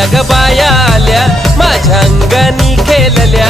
आल्या ग बाया आल्या माझ्या अंगणी खेळल्या.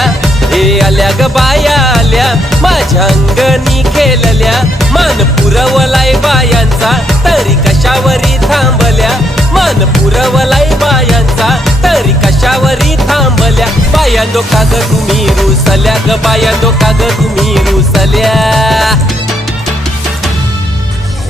हे आल्या ग बाया आल्या माझ्या अंगणी खेळल्या. मान पुरवलाय बायांचा तरी कशावरी थांबल्या? मान पुरवलाय बायांचा तरी कशावरी थांबल्या? बायांदो का ग तुम्ही रुसल्या ग बायांदो का ग तुम्ही रुसल्या.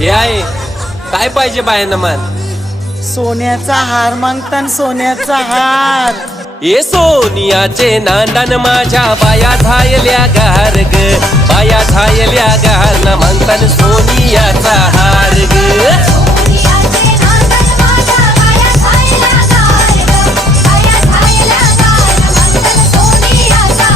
हे आहे काय पाहिजे बायांना मान? सोन्याचा हार मागतान सोन्याचा हार. ए सोनियाचे नांदन माझ्या बाया झायल्या गार ग. बाया झायल्या गार ना म्हणतान सोनियाचा हार.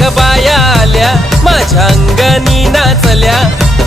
ग बाया आल्या माझ्या अंगणी नाचल्या.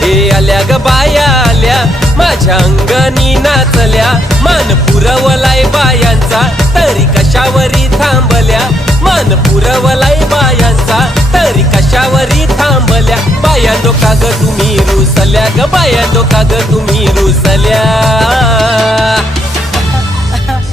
हे आल्या ग बाया आल्या माझ्या अंगणी नाचल्या. मान पुरवलाय बायांचा तरी कशावरी थांबल्या. मान पुरवलाय बायांचा तरी कशावरी थांबल्या. बाया का ग तुम्ही रुसल्या ग बाया का ग तुम्ही रुसल्या.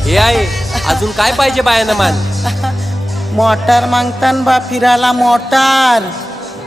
हे आहे अजून काय पाहिजे बायानं मान? मोटार मागतान बा फिराला मोटार.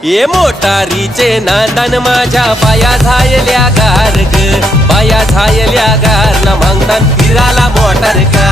ये मोटारीचे नांदन माझ्या बाया झायल्या गार ग बाया झायल्या गार न मागतान फिराला मोटार ग.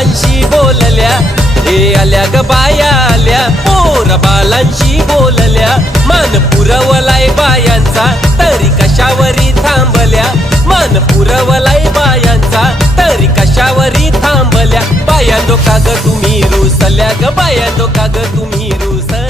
बालांशी बोलल्या हे आल्या ग बाया आल्या. पोर बालांशी बोलल्या मन पुरवलाय बायांचा तरी कशावरी थांबल्या. मन पुरवलाय बायांचा तरी कशावरी थांबल्या. बाया दोघा ग तुम्ही रुसल्या ग बाया दोघा ग तुम्ही रुसल्या.